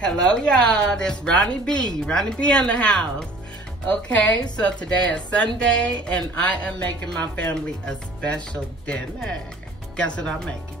Hello, y'all. This Roni B. Roni B in the house. Okay, so today is Sunday, and I am making my family a special dinner. Guess what I'm making?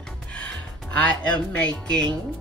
I am making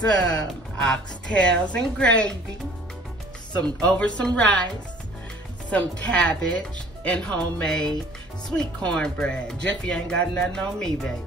some oxtails and gravy, some over some rice, some cabbage, and homemade sweet cornbread. Jiffy ain't got nothing on me, baby.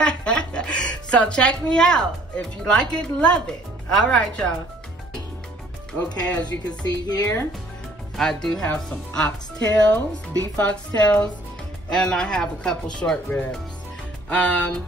so check me out. If you like it, love it. All right, y'all. Okay, as you can see here, I do have some oxtails, beef oxtails, and I have a couple short ribs. Um,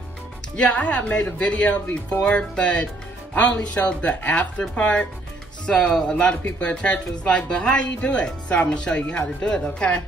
yeah, I have made a video before, but I only showed the after part. So a lot of people at church was like, but how you do it? So I'm gonna show you how to do it, okay?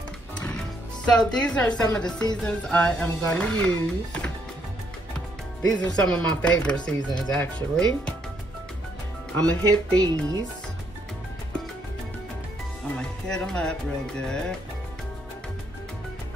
So these are some of the seasons I am gonna use. These are some of my favorite seasons, actually. I'm gonna hit these. I'm gonna hit them up real good.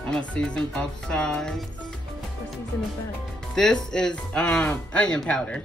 I'm gonna season both sides. What season is that? This is um, onion powder.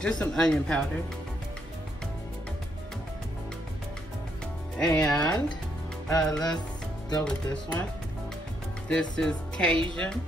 Just some onion powder. And uh, let's go with this one. This is Cajun.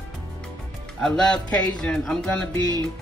I love Cajun. I'm gonna be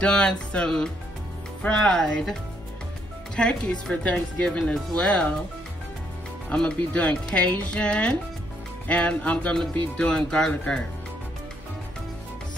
doing some fried turkeys for Thanksgiving as well. I'm gonna be doing Cajun and I'm gonna be doing garlic herb.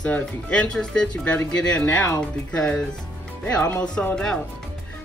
So if you're interested, you better get in now because they almost sold out.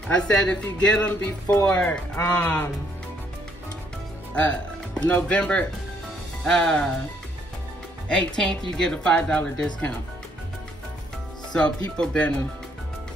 I said if you get them before um, uh, November uh, 18th, you get a $5 discount. So people been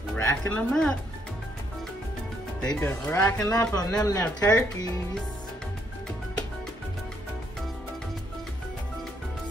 racking them up. They've been racking up on them now turkeys.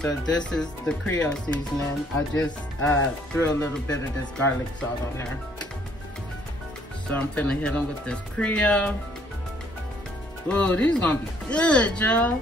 So this is the Creole seasoning. I just uh, threw a little bit of this garlic salt on there. So I'm finna hit them with this Creole. Oh, these gonna be good, y'all.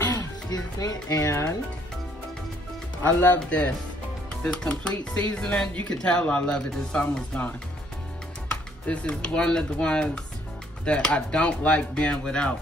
Excuse me. And I love this. This complete seasoning. You can tell I love it. It's almost gone. This is one of the ones that I don't like being without.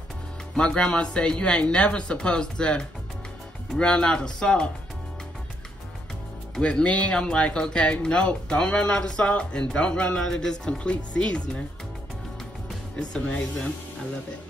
My grandma said you ain't never supposed to run out of salt. With me, I'm like, okay, no, don't run out of salt and don't run out of this complete seasoning. It's amazing. I love it.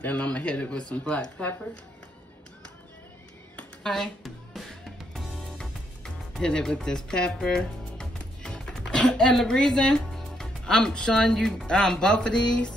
Then I'm gonna hit it with some black pepper. Okay. Hit it with this pepper. and the reason I'm showing you um, both of these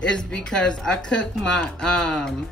is because I cook my, um,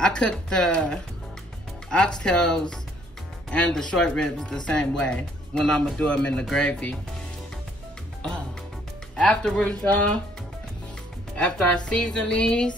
I cook the oxtails and the short ribs the same way when I'm gonna do them in the gravy. Oh. After we're done, after I season these,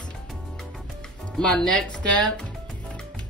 my next step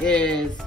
is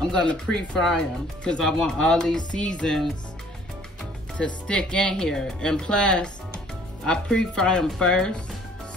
I'm gonna pre-fry them because I want all these seasons to stick in here. And plus, I pre-fry them first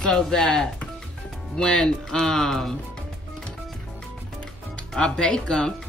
so that when um, I bake them,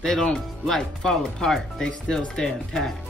they don't like fall apart. They still stay intact.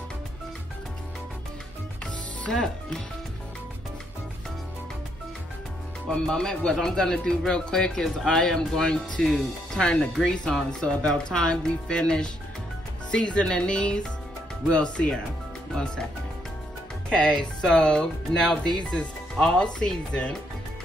So, one moment. What I'm gonna do real quick is I am going to turn the grease on. So about time we finish seasoning these, we'll see them. One second. Okay, so now these is all seasoned.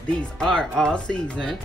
These are all seasoned.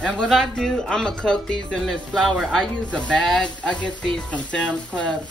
And what I do, I'm gonna coat these in this flour. I use a bag. I get these from Sam's Club.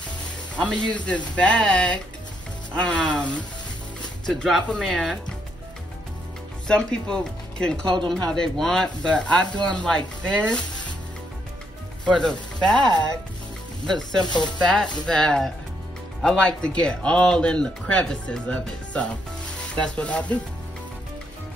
I'm gonna use this bag um, to drop them in. Some people can coat them how they want, but I do them like this for the fact, the simple fact that I like to get all in the crevices of it. So that's what I do.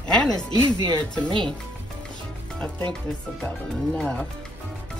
And it's easier to me. I think this is about enough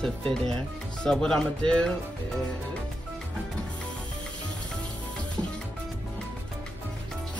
to fit in. So what I'm gonna do is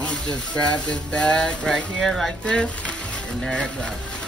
I'm just grab this bag right here like this, and there it goes.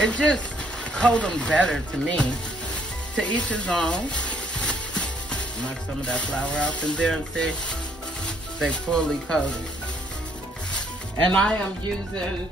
It just coat them better to me. To each his own. Knock some of that flour off and then see, they fully coated. And I am using,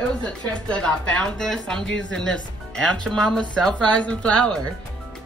it was a trip that I found this. I'm using this Aunt Jemima self-rising flour.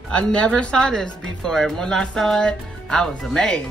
I never saw this before. And when I saw it, I was amazed.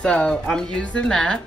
So I'm using that.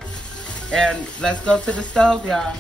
And let's go to the stove, y'all.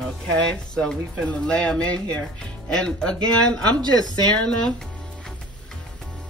Okay, so we finna lay them in here. And again, I'm just searing them.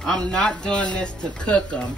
I'm not doing this to cook them.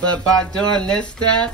But by doing this step,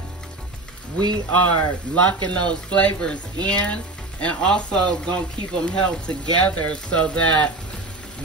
we are locking those flavors in and also gonna keep them held together so that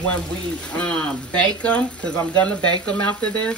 when we um, bake them, because I'm gonna bake them after this,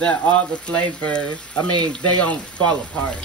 that all the flavors, I mean, they don't fall apart.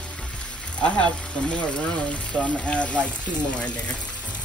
I have some more room, so I'm gonna add like two more in there.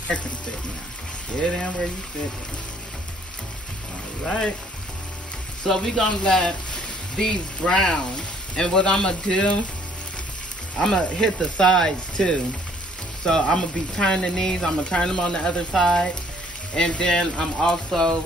I can sit now. Get in where you sit. All right. So we gonna let these brown. And what I'm gonna do, I'm gonna hit the sides too. So I'm gonna be turning these, I'm gonna turn them on the other side. And then I'm also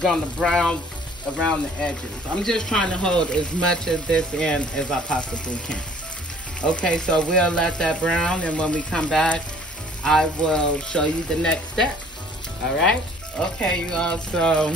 gonna brown around the edges. I'm just trying to hold as much of this in as I possibly can. Okay, so we'll let that brown and when we come back, I will show you the next step. All right? Okay, you all, so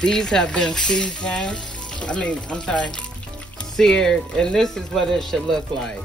these have been seasoned. I mean, I'm sorry, seared, and this is what it should look like.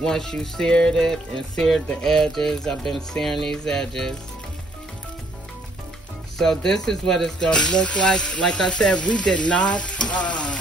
Once you seared it and seared the edges, I've been searing these edges. So this is what it's gonna look like. Like I said, we did not um,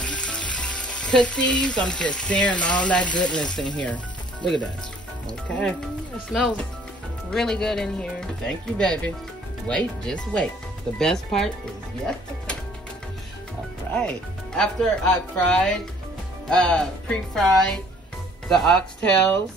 cook these. I'm just searing all that goodness in here. Look at that. Okay. It smells really good in here. Thank you, baby. Wait, just wait. The best part is yet to come. All right. After I fried, uh, pre-fried the oxtails,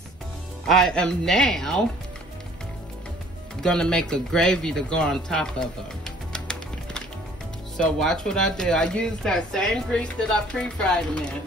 I am now gonna make a gravy to go on top of them. So watch what I do. I use that same grease that I pre-fried them in.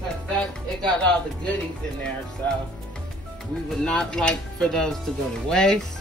Cause that, it got all the goodies in there, so we would not like for those to go to waste.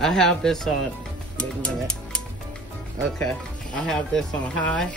I have this on, wait a minute. Okay, I have this on high.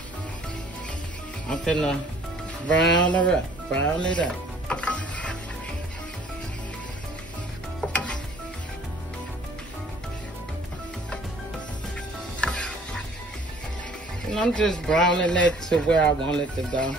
I'm gonna brown it up, brown it up. And I'm just browning it to where I want it to go.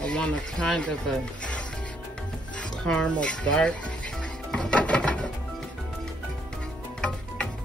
I want a kind of a caramel dark.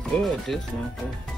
Good, this not good.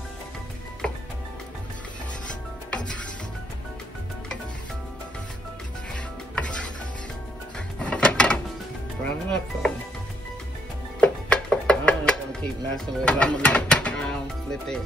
Brown, flip it.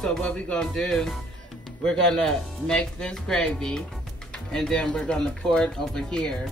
so what we gonna do, we're gonna make this gravy and then we're gonna pour it over here.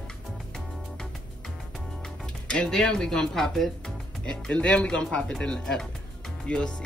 And then we're gonna pop it, and then we're gonna pop it in the oven. You'll see.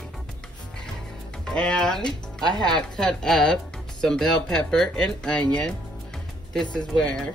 And I had cut up some bell pepper and onion. This is where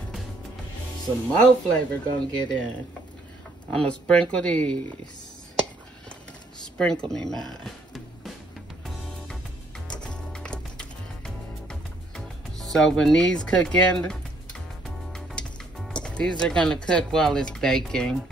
some more flavor gonna get in. I'm gonna sprinkle these. Sprinkle me, man. So when these cook in, these are gonna cook while it's baking.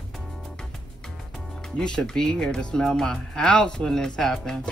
You should be here to smell my house when this happens.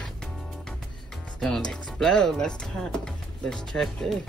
It's gonna explode. Let's turn, let's check this.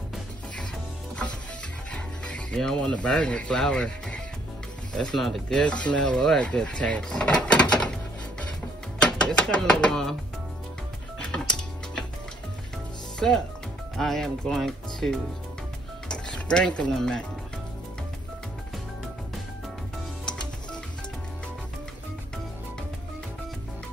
You don't wanna burn your flour. That's not a good smell or a good taste. So, I am going to sprinkle them in.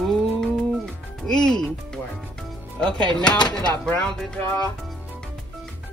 Ooh, wee. Okay, now that I browned it, y'all,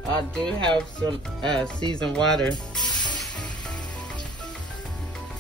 I do have some uh, seasoned water.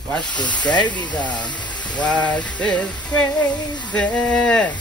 Watch this gravy, y'all. Watch this gravy.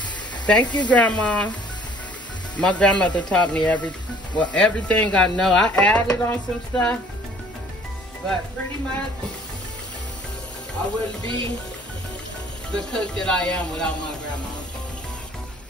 Thank you, Grandma. My grandmother taught me every, well, everything I know. I added on some stuff, but pretty much I wouldn't be the cook that I am without my grandma.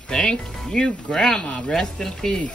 Thank you, Grandma. Rest in peace.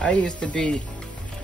I used to be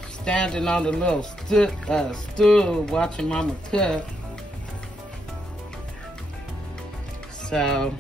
standing on the little stu uh, stool watching Mama cook. So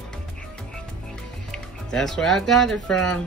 that's where I got it from.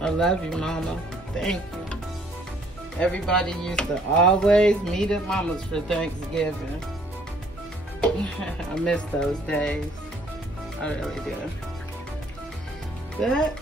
I love you, Mama. Thank you. Everybody used to always meet at Mama's for Thanksgiving. I miss those days. I really do. But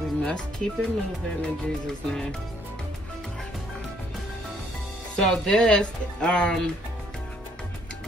we must keep it moving in Jesus' name. So this, um,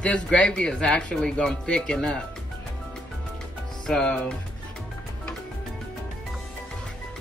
this gravy is actually gonna thicken up. So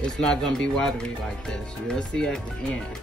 it's not gonna be watery like this. You'll see at the end.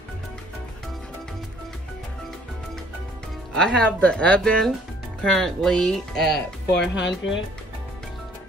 I have the oven currently at 400.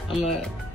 I'm gonna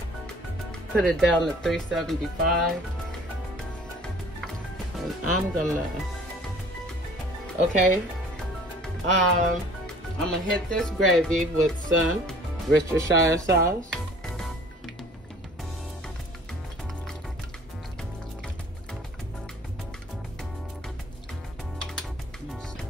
put it down to 375. And I'm gonna, okay. Um, I'm gonna hit this gravy with some Worcestershire sauce.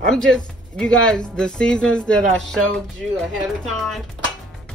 I'm just, you guys, the seasons that I showed you ahead of time,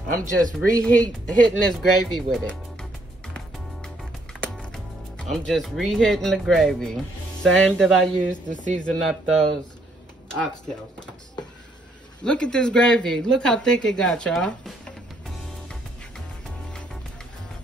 I'm just reheat hitting this gravy with it. I'm just reheating the gravy. Same that I used to season up those oxtails. Look at this gravy. Look how thick it got, y'all.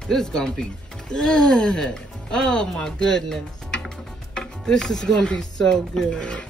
This is gonna be good. Oh my goodness. This is gonna be so good.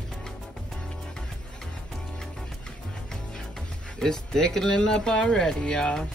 It's thickening up already, y'all.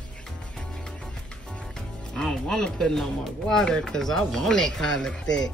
I don't want to put no more water because I want it kind of thick.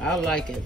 I like it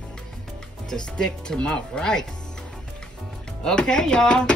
to stick to my rice. Okay, y'all.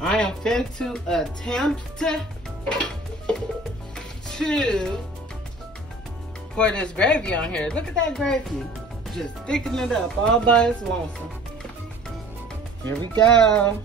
I am fin to attempt to pour this gravy on here. Look at that gravy. Just thickening it up all by its lonesome. Here we go.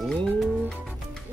Ooh,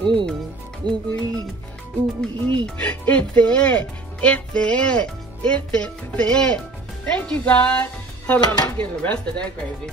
ooh, ooh wee, ooh wee. It fit, it fit, it fit, fit. Thank you, God. Hold on, I'm getting the rest of that gravy.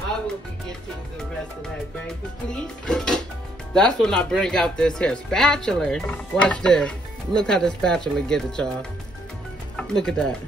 I will be getting the rest of that gravy, please. That's when I bring out this here spatula. Watch this. Look how the spatula get it, y'all. Look at that.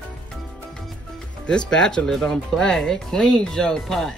This spatula don't play. It cleans your pot.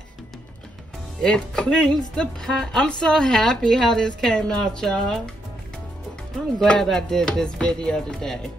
It cleans the pot. I'm so happy how this came out, y'all. I'm glad I did this video today.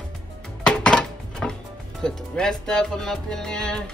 Put the rest of them up in there.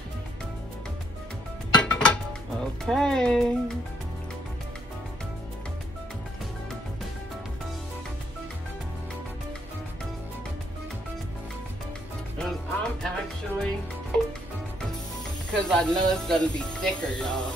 Okay. And I'm actually, because I know it's going to be thicker, y'all.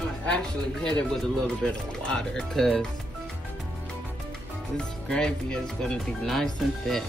I'm actually hit it with a little bit of water because this gravy is going to be nice and thick.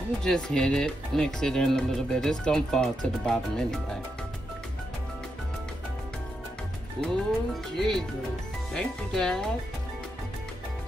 I'm just hit it, mix it in a little bit. It's to fall to the bottom anyway. Ooh, Jesus. Thank you, Dad.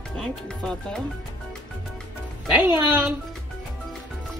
Thank you, Father. Bam!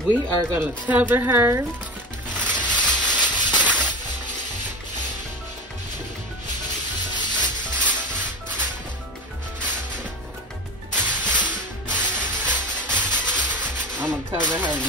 We are to cover her.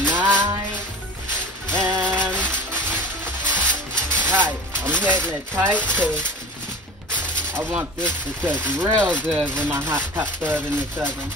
Nice and tight. I'm hitting it tight because I want this to cook real good when I hot top throw in this oven.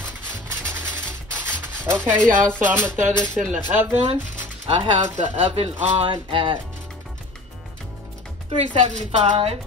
Okay, y'all, so I'm gonna throw this in the oven. I have the oven on at 375.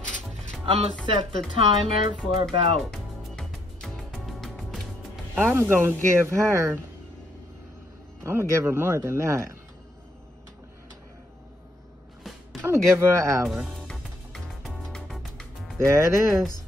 I'm gonna set the timer for about, I'm gonna give her I'm gonna give her more than that. I'm gonna give her an hour. There it is.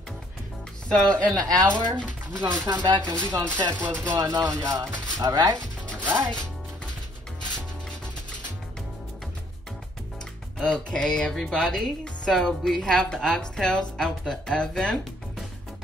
So in an hour, we're gonna come back and we're gonna check what's going on, y'all. All right? All right. Okay, everybody. So we have the oxtails out the oven.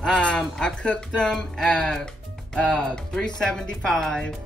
Um, I cooked them at uh, 375.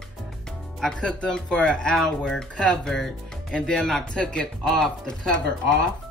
I cooked them for an hour covered, and then I took it off, the cover off,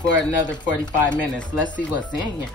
for another 45 minutes. Let's see what's in here.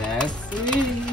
Let's see.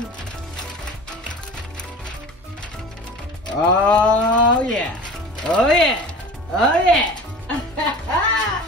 Oh, yeah. Oh, yeah. Oh, yeah.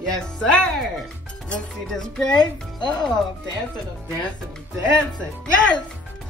yes, sir. Let's see this gravy. Oh, I'm dancing, I'm dancing, I'm dancing. Yes.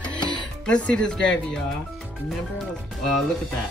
Let's see this gravy, y'all. Remember? Oh, look at that.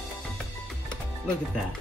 Look at that.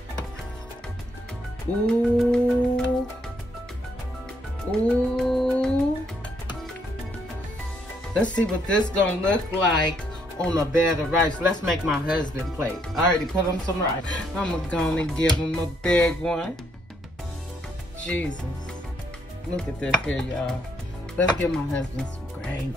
Ooh. Ooh. Let's see what this gonna look like on a bed of rice. Let's make my husband plate. I already put him some rice. I'm gonna give him a big one. Jesus. Look at this here, y'all. Let's give my husband some gravy.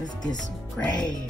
Let's get some gravy.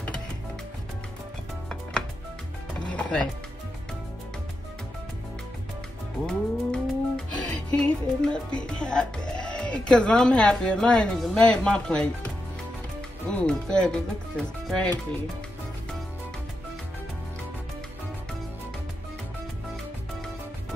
Give me a plate. Ooh, he finna be happy. Cause I'm happy and I ain't even made my plate. Ooh, baby, look at this gravy.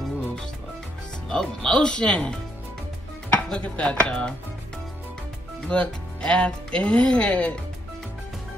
Ooh, slow, slow motion. Look at that, y'all. Look at it.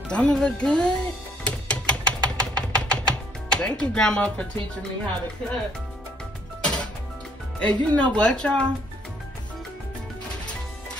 Don't it look good? Thank you, Grandma, for teaching me how to cook. And you know what, y'all?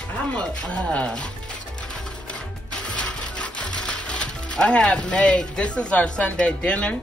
I'm a, uh, I have made, this is our Sunday dinner.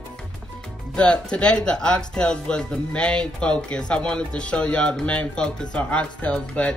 The Today, the oxtails was the main focus. I wanted to show y'all the main focus on oxtails, but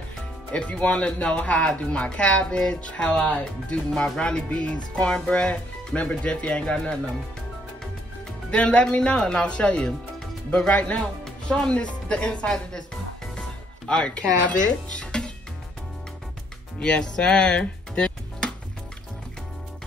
if you want to know how I do my cabbage, how I do my Roni B's cornbread, remember Jiffy ain't got nothing on then let me know and I'll show you. But right now, show them this, the inside of this. Our cabbage. Yes, sir. This,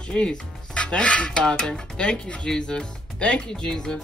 Jesus. Thank you, Father. Thank you, Jesus. Thank you, Jesus.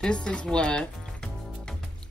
This is what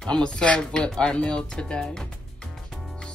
I'm gonna serve with our meal today.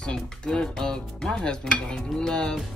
Some good, uh, my husband gonna love,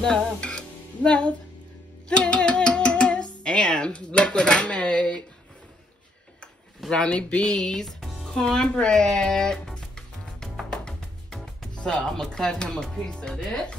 love, love this. And look what I made. Roni B's cornbread. So I'm gonna cut him a piece of this.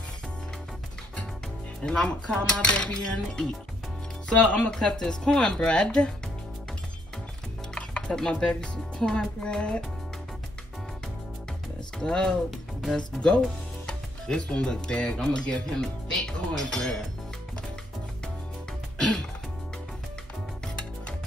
And I'm gonna call my baby in to eat. So I'm gonna cut this cornbread. Cut my baby some cornbread. Let's go. Let's go. This one look big. I'm gonna give him a thick cornbread. I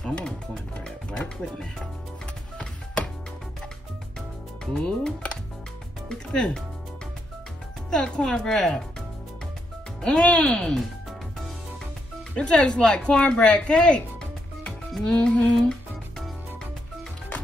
want cornbread right with me. Ooh, look at that. Look at that cornbread. Mmm. It tastes like cornbread cake. Mm-hmm.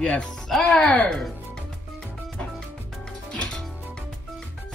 Yes, sir.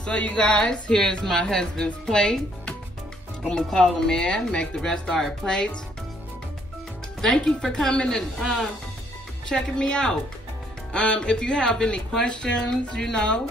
So you guys, here's my husband's plate. I'm gonna call him in, make the rest of our plates. Thank you for coming and uh, checking me out. Um, if you have any questions, you know,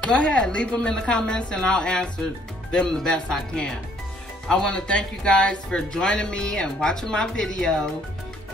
go ahead, leave them in the comments and I'll answer them the best I can. I want to thank you guys for joining me and watching my video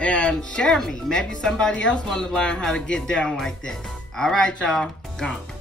and share me. Maybe somebody else want to learn how to get down like this. All right, y'all. Gone.